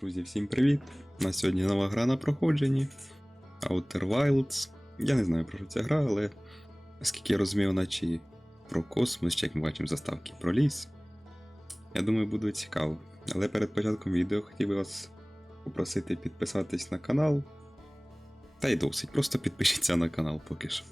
Друзі, всім привіт! У нас сьогодні нова гра на проходженні. Outer Wilds. Я не знаю про що ця гра, але наскільки я розумію, вона чи про космос, чи як ми бачимо заставки про ліс. Я думаю, буде цікаво. Але перед початком відео хотів би вас попросити підписатись на канал. Та й досить, просто підпишіться на канал поки що.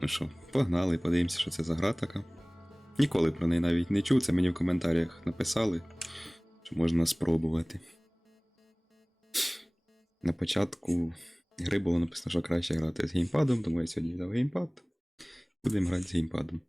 Ну що, погнали, подивимося, що це за гра така. Ніколи про неї навіть не чув, це мені в коментарях написали що можна спробувати. На початку гри було написано, що краще грати з геймпадом, тому я сьогодні взяв геймпад. Будемо грати з геймпадом.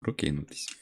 Прокинутись.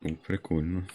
О, прикольно.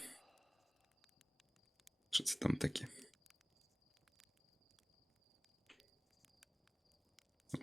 Що це там таке?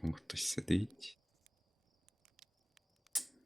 О, хтось сидить.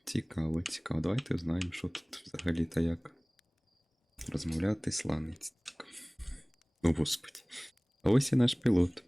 Цікаво, цікаво. Давайте узнаємо, що тут взагалі та як. Розмовляти сланець. О, господи. А ось і наш пілот.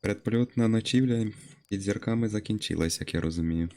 Передпольотна ночівля під зірками закінчилась, як я розумію.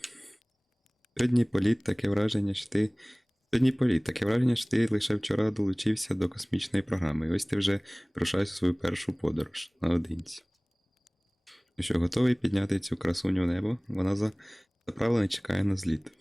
Сьогодні політ таке враження, що ти. Сьогодні політ, таке враження, що ти лише вчора долучився до космічної програми. І ось ти вже вирушаєш у свою першу подорож наодинці. Ну що, готовий підняти цю красуню в небо? Вона за Заправлено чекає на зліт.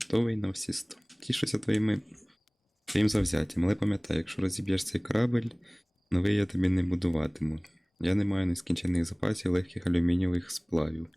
Готовий на всі сто. Тішуся твоїми твоїм завзяттям, але пам'ятай, якщо розіб'єш цей корабель, новий я тобі не будуватиму. Я не маю нескінчених запасів легких алюмінієвих сплавів.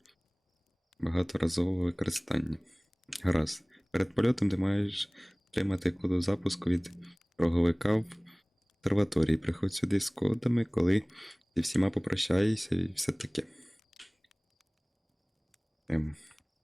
Багаторазового використання. Гаразд. Перед польотом ти маєш отримати коду запуску від роговика в обсерваторії. Приходь сюди з кодами, коли зі всіма попрощаюся і все таке. Ем,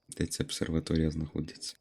де ця обсерваторія знаходиться?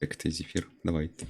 Як ти зефір? Давайте.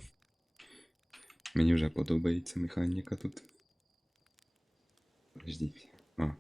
Мені вже подобається механіка тут. Подождіть. А.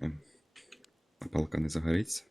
Ем. А палка не загориться?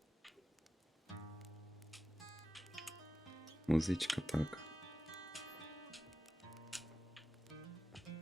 Музичка так.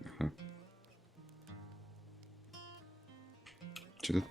Ага. Чи тут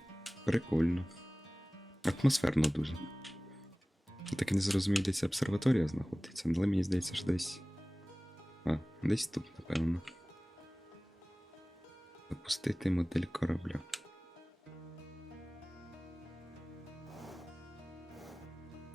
прикольно. Атмосферно дуже. Я так і не зрозумів, де ця обсерваторія знаходиться, але мені здається, що десь. А, десь тут, напевно. Запустити модель корабля.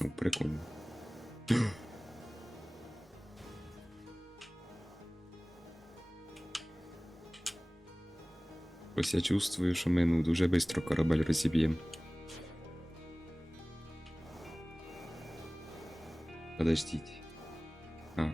О, прикольно. Ось я чувствую, що ми ну, дуже швидко корабель розіб'ємо. Подождіть. А.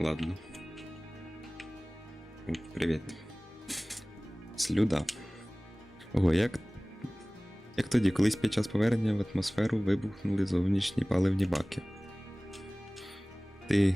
Ладно. О, Привіт. Слюда. Ого, як. Як тоді, колись під час повернення в атмосферу вибухнули зовнішні паливні баки. Ти.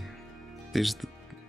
Ти ж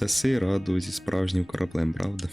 даси раду зі справжнім кораблем, правда?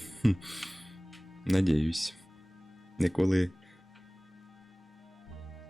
Надіюсь. Ніколи.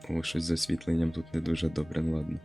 О, щось з освітленням тут не дуже добре, ну ладно.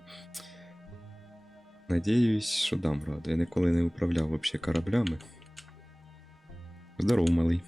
Надіюсь, що дам раду. Я ніколи не управляв вообще кораблями. Здоров, малий.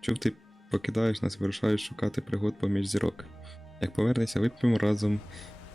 Чув ти покидаєш нас, вирушаєш шукати пригод поміж зірок. Як повернешся, вип'ємо разом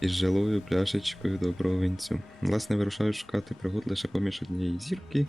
із жилою пляшечкою доброго винцю. Власне, вирушаєш шукати пригод лише поміж однієї зірки,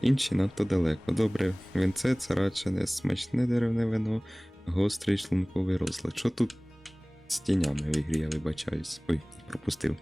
інші надто далеко. Добре, винце це радше не смачне деревне вино, гострий шлунковий розлад. Що тут з тінями в ігрі, я вибачаюсь. Ой, пропустив.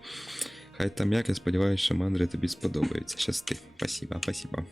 Хай там як, я сподіваюся, що мандри тобі сподобаються. Щасти. Спасибо, спасибо.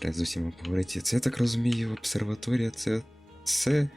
Треба з усіма поговорити. Це я так розумію, обсерваторія це. це.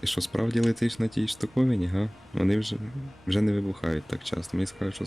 Ти що, справді летиш на тій штуковині, га? Вони вже вже не вибухають так часто. Мені скажуть, що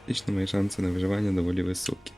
фактично мої шанси на виживання доволі високі.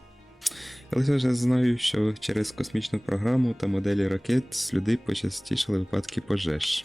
Але я вже знаю, що через космічну програму та моделі ракет людей почастішали випадки пожеж.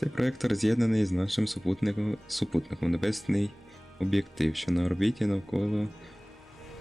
Цей проектор з'єднаний з нашим супутником, супутником небесний об'єктив, що на орбіті навколо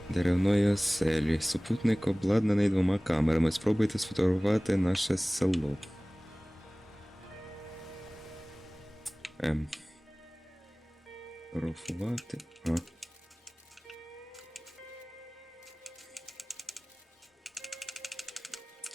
деревної оселі. Супутник обладнаний двома камерами. Спробуйте сфотографувати наше село. Ем. Фотографувати. А.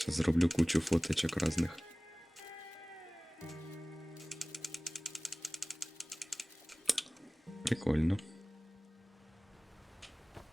Зроблю кучу фоточок різних. Прикольно.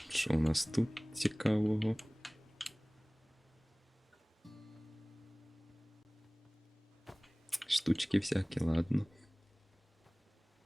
Що у нас тут цікавого? Штучки всякі, ладно.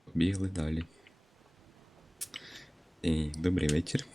Побігли далі. Ей, добрий вечір.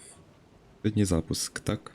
Сьогодні запуск, так?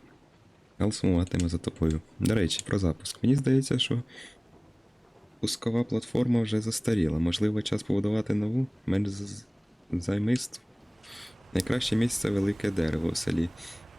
Ал сумуватиме за тобою. До речі, про запуск. Мені здається, що пускова платформа вже застаріла. Можливо, час побудувати нову, менш з- займисту. Найкраще місце велике дерево у селі.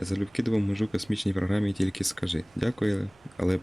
Я залюбки допоможу космічній програмі тільки скажи. Дякую, але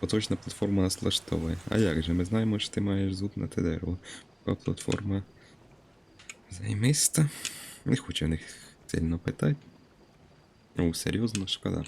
поточна платформа нас влаштовує. А як же? Ми знаємо, що ти маєш зуб на те дерево. Така платформа займиста. Не хочу в них сильно питати. О, серйозно, шкода.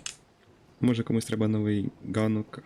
Може комусь треба новий ганок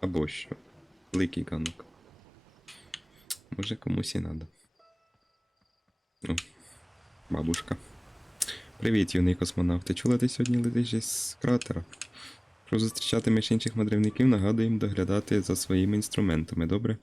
або що. Великий ганок. Може комусь і надо. О, бабушка. Привіт, юний космонавт. Ти чула, ти сьогодні летиш із кратера? Щоб зустрічатимеш інших мандрівників, нагадую їм доглядати за своїми інструментами, добре?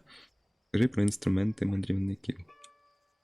Скажи про інструменти мандрівників.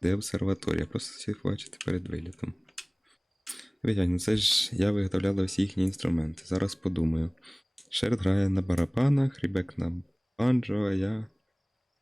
Де обсерваторія? Просто всіх бачити перед вилітом. Ну це ж я виготовляла всі їхні інструменти. Зараз подумаю. Шерд грає на барабанах, Рібек на банджо, а я.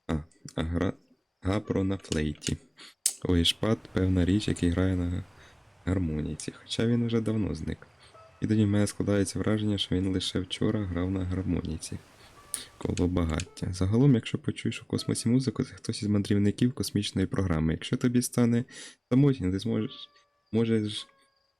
А, а гра... Габро на флейті. Ой, шпат, певна річ, який грає на гармоніці, хоча він вже давно зник. І тоді в мене складається враження, що він лише вчора грав на гармоніці. Коло багаття. Загалом, якщо почуєш у космосі музику, це хтось із мандрівників космічної програми. Якщо тобі стане самотньо, ти зможеш можеш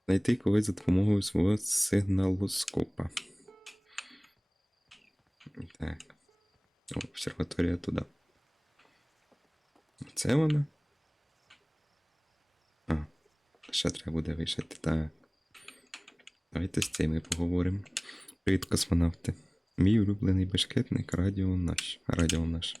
знайти когось за допомогою свого сигналоскопа. Так. Обсерваторія туди. Це вона? Ще треба буде вишити. Так. Давайте з цими поговоримо. Привіт, космонавти. Мій улюблений бешкетник Радіо наш. Радіо наш.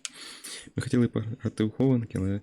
Ми хотіли пограти у хованки, але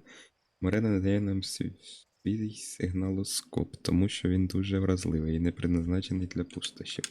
Марена не дає нам свій сигналоскоп, тому що він дуже вразливий і не предназначений для пустощів.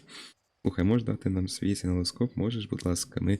Слухай, можеш дати нам свій сигналоскоп? Можеш, будь ласка, ми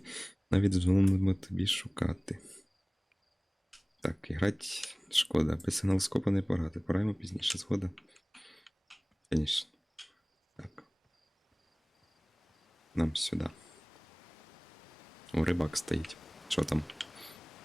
навіть дозволимо тобі шукати. Так, і грать шкода. Без сигналоскопа не пограти. Пораємо пізніше, згода. Звісно. Так. Нам сюди. О, рибак стоїть. Що там?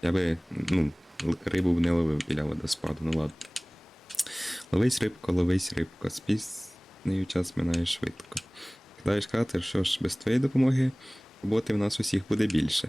Я би, ну, рибу б не ловив біля водоспаду, ну ладно. Ловись рибко, ловись рибко, з піснею час минає швидко. Кидаєш катер, що ж, без твоєї допомоги роботи в нас усіх буде більше.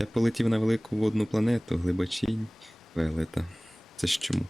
Я полетів на велику водну планету, глибочінь, велета. Це ж чому?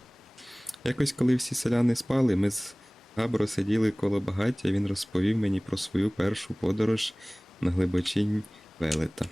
Якось, коли всі селяни спали, ми з Габро сиділи коло багаття, і він розповів мені про свою першу подорож на глибочінь велета.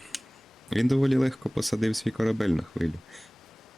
Він доволі легко посадив свій корабель на хвилю,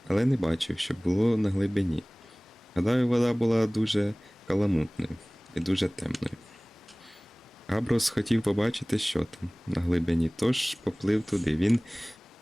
але не бачив, що було на глибині. Гадаю, вода була дуже каламутною і дуже темною. Габрос хотів побачити, що там на глибині, тож поплив туди. Він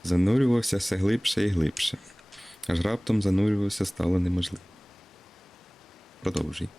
занурювався все глибше і глибше. Аж раптом занурювався стало неможливо. Продовжуй.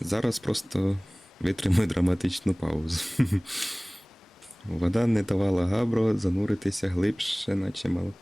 Зараз просто витримай драматичну паузу. Вода не давала Габро зануритися глибше, наче мала,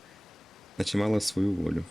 наче мала свою волю.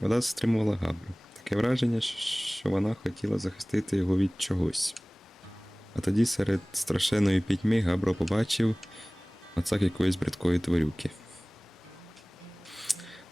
Вода стримувала Габро. Таке враження, що вона хотіла захистити його від чогось. А тоді серед страшенної пітьми Габро побачив оцак якоїсь бридкої тварюки.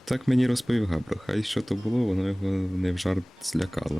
Так мені розповів Габро, хай що то було, воно його не в жарт злякало.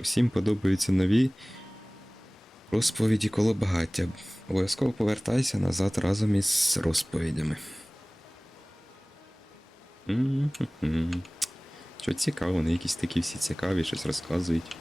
Усім подобаються нові розповіді коло багаття. Обов'язково повертайся назад разом із розповідями. Що цікаво, вони якісь такі всі цікаві, щось розказують.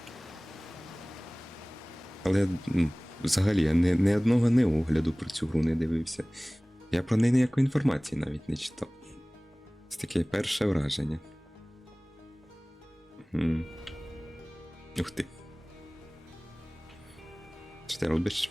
Але м, взагалі я не, не одного не огляду про цю гру не дивився. Я про неї ніякої інформації навіть не читав. Це таке перше враження. М. Ух ти. Що ти робиш?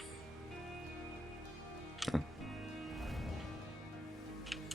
А.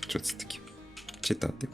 Що це таке? Читати.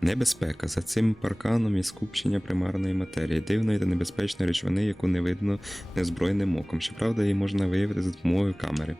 Небезпека. За цим парканом є скупчення примарної матерії, дивної та небезпечної речовини, яку не видно незброєним оком. Щоправда, її можна виявити за допомогою камери.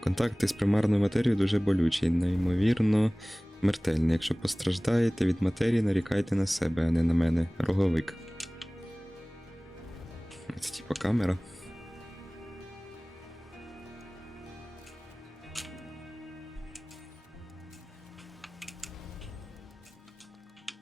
Контакти з примарною матерією дуже болючі, неймовірно смертельні. Якщо постраждаєте від матерії, нарікайте на себе, а не на мене. Роговик. Це типа камера.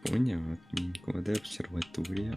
Понятненько. Де обсерваторія?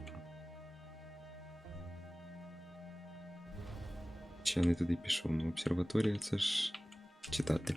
Чи я не туди пішов? Ну, обсерваторія це ж читати.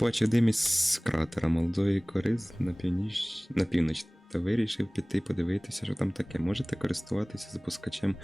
Бачив дим із кратера молодої кори на північ на північ та вирішив піти подивитися, що там таке. Можете користуватися запускачем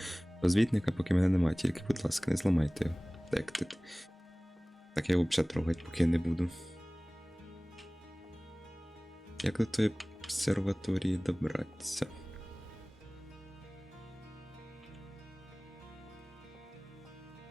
розвідника, поки мене немає. Тільки, будь ласка, не зламайте його. Так я його взагалі трогати, поки не буду. Як до тої обсерваторії добратися?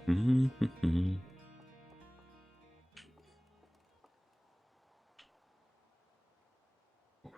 Мгм-гм-гм.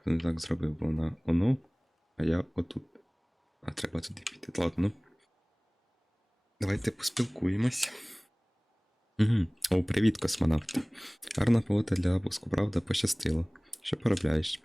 Не так зробив, бо вона оно, а я отут. А треба туди піти. Ладно. Давайте поспілкуємось. Угу. О, привіт, космонавт. Гарна погода для пуску, правда, пощастило. Що поробляєш?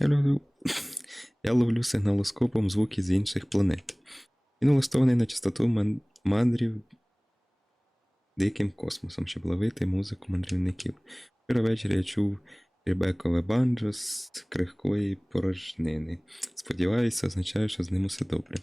Я ловлю. Я ловлю сигналоскопом звуки з інших планет. Він налаштований на частоту мандрів диким космосом, щоб ловити музику мандрівників. Вчора ввечері я чув рібекове банджо з крихкої порожнини. Сподіваюся, означає, що з ним усе добре.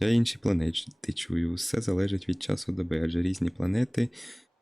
Я інші планети чую, все залежить від часу доби, адже різні планети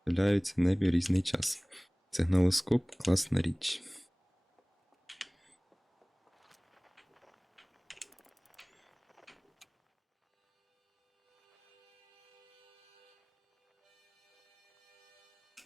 з'являються в небі різний час. Сигналоскоп класна річ.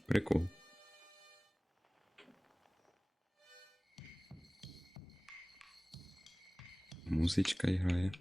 Прикол. Музичка грає.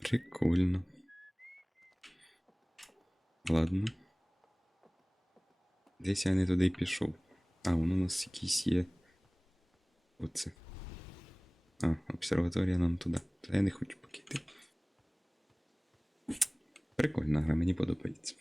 Прикольно. Ладно. Десь я не туди пішов. А, воно у нас якийсь є. Оце. А, обсерваторія нам туди. Та я не хочу покити. Прикольна гра, мені подобається.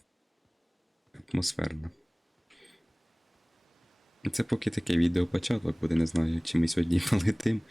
Атмосферна. Це поки таке відео початок буде, не знаю, чи ми сьогодні полетим.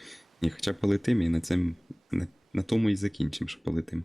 Ні, хоча полетим і на цим. На, на тому і закінчимо, що полетим.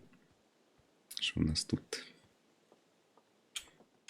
Що у нас тут?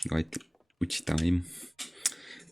Давайте почитаємо.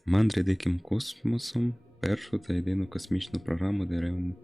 Мандри диким космосом. Першу та єдину космічну програму дерев...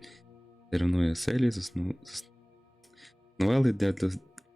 деревної оселі заснували для.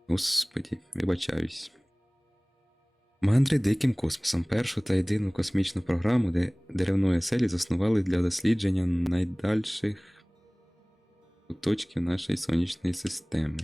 Господі, вибачаюсь. Мандри диким космосом. Першу та єдину космічну програму, де деревної оселі заснували для дослідження найдальших куточків нашої сонячної системи.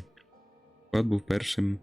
Склад був першим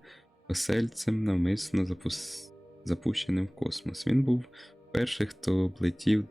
осельцем навмисно запус... запущеним в космос. Він був перший, хто облетів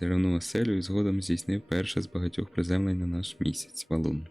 деревну оселю і згодом здійснив перше з багатьох приземлень на наш місяць валун.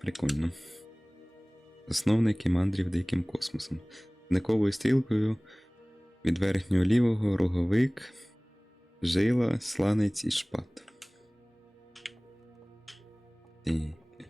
Прикольно. Засновники мандрів диким космосом. Зниковою стрілкою від верхнього лівого роговик, жила, сланець і шпат. І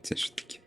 це ж таке.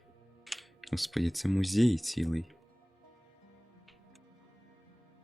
Господи, це музей цілий.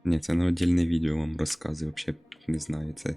Ні, це на отдільне відео вам розказую. Взагалі не знаю, це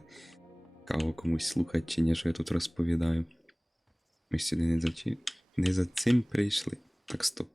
цікаво комусь слухати чи ні, що я тут розповідаю. Ми сюди не за, не за цим прийшли. Так, стоп.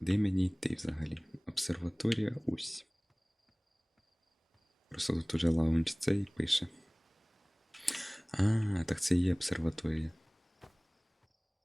Де мені йти взагалі? Обсерваторія ось. Просто тут уже лаунч цей пише. А, так це і є обсерваторія.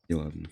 І ладно.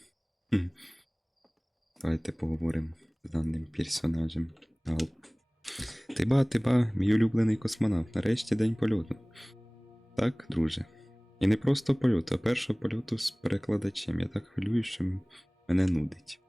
Давайте поговоримо з даним персонажем. Ау. Тиба, тиба, мій улюблений космонавт. Нарешті день польоту. Так, друже. І не просто польоту, а першого польоту з перекладачем. Я так хвилююсь, що мене нудить.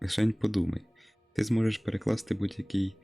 Лишень подумай. Ти зможеш перекласти будь-який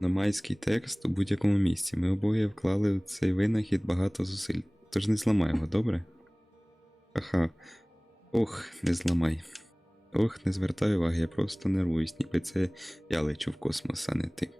намайський текст у будь-якому місці. Ми обоє вклали у цей винахід багато зусиль. Тож не зламай його, добре? Ага. Ох, не зламай. Ох, не звертай уваги, я просто нервуюсь, ніби це я лечу в космос, а не ти.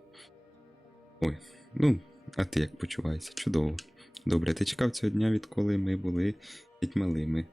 Ой, ну, а ти як почуваєшся? Чудово. Добре, ти чекав цього дня, відколи ми були дітьмалими.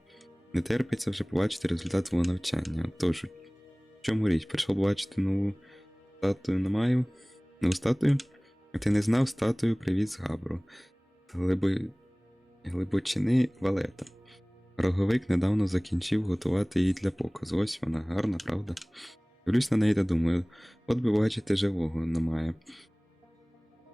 Не терпиться вже побачити результат твого навчання. Тож, в чому річ? Прийшов побачити нову статую на маю? Нову статую? Ти не знав статую привіт з Габру. Глибо... Глибочини валета. Роговик недавно закінчив готувати її для показу. Ось вона гарна, правда? Дивлюсь на неї та думаю, от би бачити живого немає.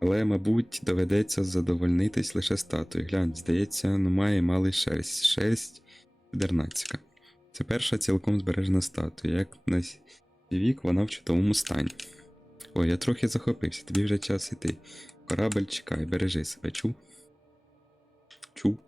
Але, мабуть, доведеться задовольнитись лише статуєю. Глянь, здається, немає малий шерсть. Шерсть Дернацька. Це перша цілком збережена статуя. Як на вік вона в чудовому стані. Ой, я трохи захопився, тобі вже час іти. Корабель чекай, бережи себе, чув? Чув.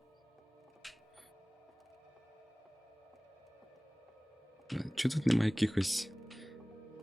Чого тут немає якихось.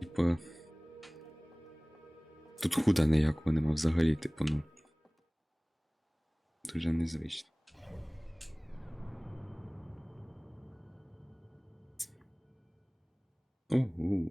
Типа. Тут худа ніякого нема взагалі, типу, ну. Дуже незвично. Ого.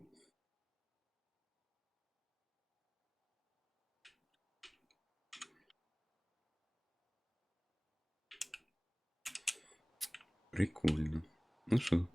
Прикольно. Ну що?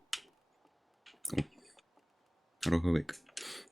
Роговик.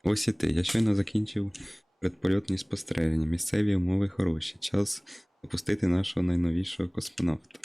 Ось і ти. Я щойно закінчив предпольотні спостереження. Місцеві умови хороші. Час запустити нашого найновішого космонавта.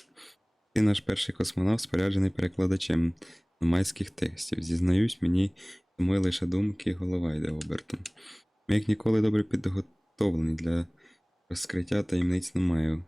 Ти наш перший космонавт, споряджений перекладачем намайських текстів. Зізнаюсь, мені тому лише думки голова йде обертом. Ми як ніколи добре підготовлені для розкриття таємниць намаю.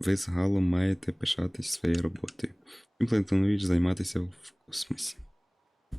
Ви з Галом маєте пишатись своєю роботою. Чим плануєш займатися в космосі?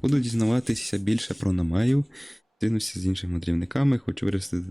Буду дізнаватися більше про намаю, зустрінуся з іншими мандрівниками, хочу вирости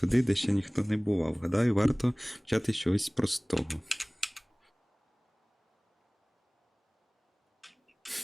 туди, де ще ніхто не бував. Гадаю, варто почати чогось простого.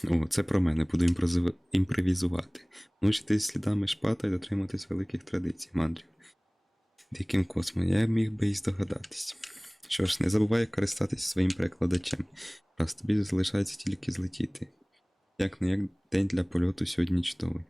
О, це про мене, буду імпровізувати. Мучитись слідами шпата і дотриматись великих традицій мандрів. Диким космом, я міг би й здогадатись. Що ж, не забувай користатись своїм перекладачем. Раз тобі залишається тільки злетіти. Як не як день для польоту сьогодні чудовий.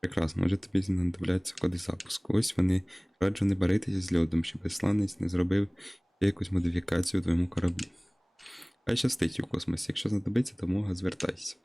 Прекрасно, може тобі знадобляться коди запуску. Ось вони раджу не баритися з льодом, щоб ісланець не зробив якусь модифікацію у твоєму кораблі. Хай щастить у космосі. Якщо знадобиться допомога, звертайся.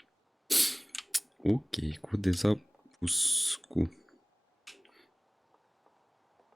Окей, куди запуску?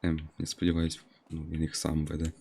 Ем, я сподіваюсь, ну, він їх сам веде.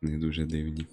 Не дуже дивні.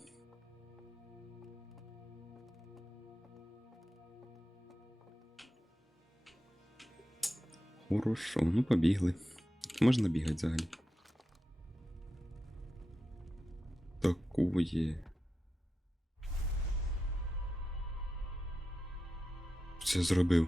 Хорошо, ну побігли. Можна бігати взагалі. Такує. Це зробив.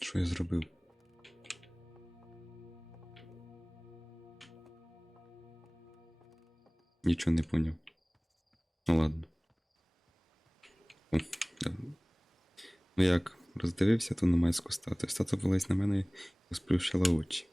Що я зробив? Нічого не поняв. Ну ладно. О. Ну як, роздивився ту намайську статую. Статуя вилась на мене і розплющила очі.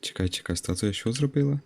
Чекай, чекай, статуя що зробила?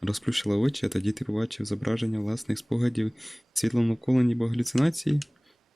Розплющила очі, а тоді ти побачив зображення власних спогадів в світлому навколо ніби галюцинації?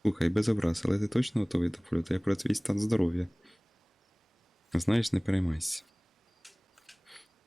Слухай, без образ, але ти точно готовий до польоту? Я про твій стан здоров'я. Знаєш, не переймайся.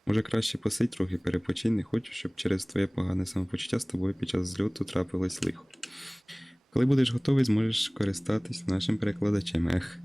Може краще посидь трохи перепочинь, не хочу, щоб через твоє погане самопочуття з тобою під час зльоту трапилось лихо. Коли будеш готовий, зможеш користатись нашим перекладачем. Ех,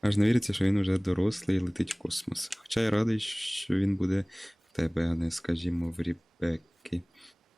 аж не віриться, що він уже дорослий і летить в космос. Хоча я радий, що він буде в тебе, а не, скажімо, в Рібеки.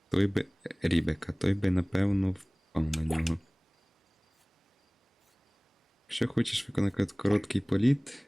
Той би. Рібека, той би, напевно, впав на нього. Якщо хочеш виконати короткий політ,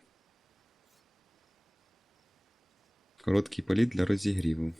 Короткий політ для розігріву.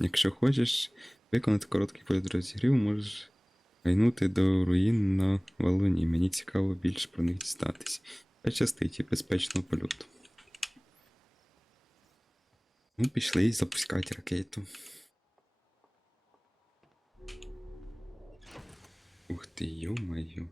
Якщо хочеш виконати короткий політ для розігріву, можеш гайнути до руїн на валуні. Мені цікаво більше про них дізнатись. Та щастить і безпечного польоту. Ну, пішли запускати ракету. Ух ти, ё-моё.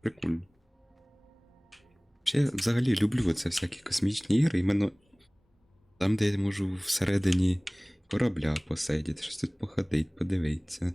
Прикольно. Ще взагалі люблю оце всякі космічні ігри, іменно там, де я можу всередині корабля посидіти, щось тут походити, подивитися.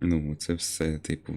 Ну, це все, типу.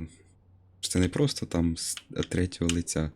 Це не просто там з третього лиця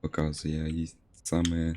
показує, а і саме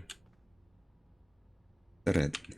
всередині.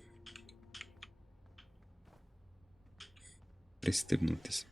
Пристебнутися.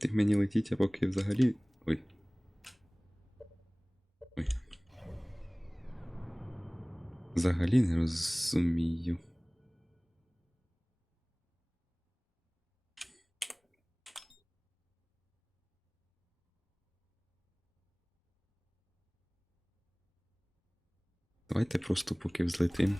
Куди мені летіть, а поки взагалі. Ой. Ой. Взагалі не розумію. Давайте просто поки взлетим.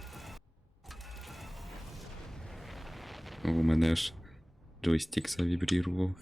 У мене аж джойстик завібрірував.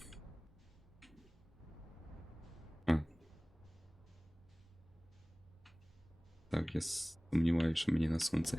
А. Так, я сумніваюся, що мені на сонце.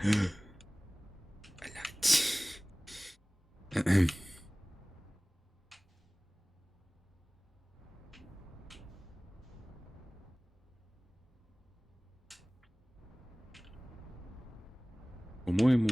По-моєму.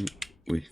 Ой.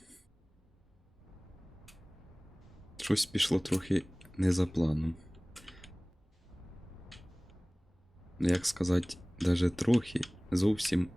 Щось пішло трохи не за планом. Ну, Як сказати, даже трохи, зовсім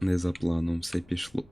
не за планом все пішло.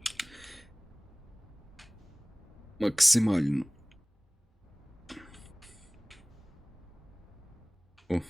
Максимально. О,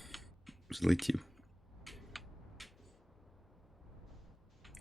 злетів.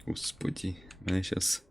Господі, мене зараз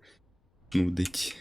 нудить.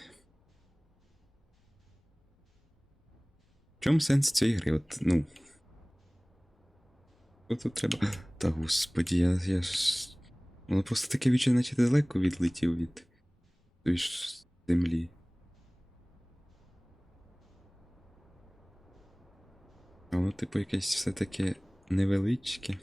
В чому сенс цієї гри? От, ну. Що тут треба. Та господі, я, я ж. Воно просто таке відчуття, наче далеко відлетів від ж землі. Воно, типу, якесь все таке невеличке.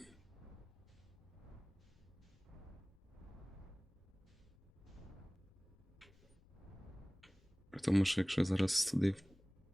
Тому, що якщо зараз туди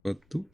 впаду.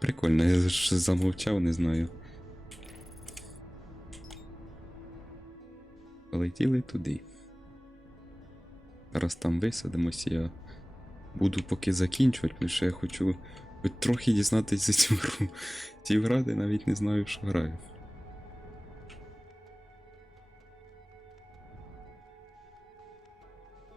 Прикольно, я ж замовчав, не знаю. Полетіли туди. Зараз там висадимось, я буду поки закінчувати, тому що я хочу хоч трохи дізнатися цю гру. Ці гради навіть не знаю, що граю.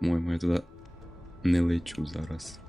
По-моєму, я туди не лечу зараз.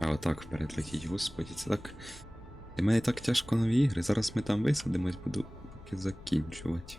А отак вперед летіть, господі, це так. Для мене так тяжко нові ігри. Зараз ми там висадимось, буду закінчувати.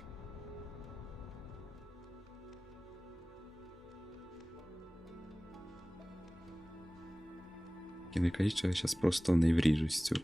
І не кажіть, що я зараз просто не вріжусь цю.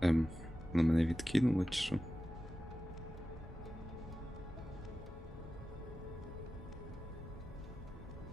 Ем, воно мене відкинуло чи що?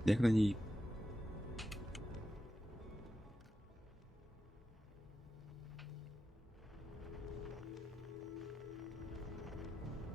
Як на ній.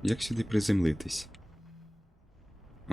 Як сюди приземлитись?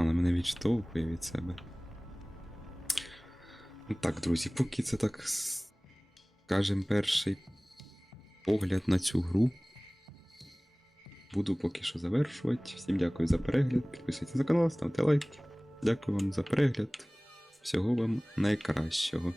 А, на мене відштовхує від себе. Ну так, друзі, поки це так скажем перший погляд на цю гру. Буду поки що завершувати. Всім дякую за перегляд. Підписуйтесь на канал, ставте лайк. Дякую вам за перегляд. Всього вам найкращого.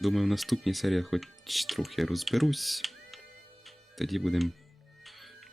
Думаю, в наступній серії хоч трохи розберусь. Тоді будемо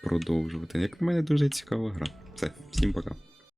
продовжувати. Як на мене, дуже цікава гра. Все, всім пока.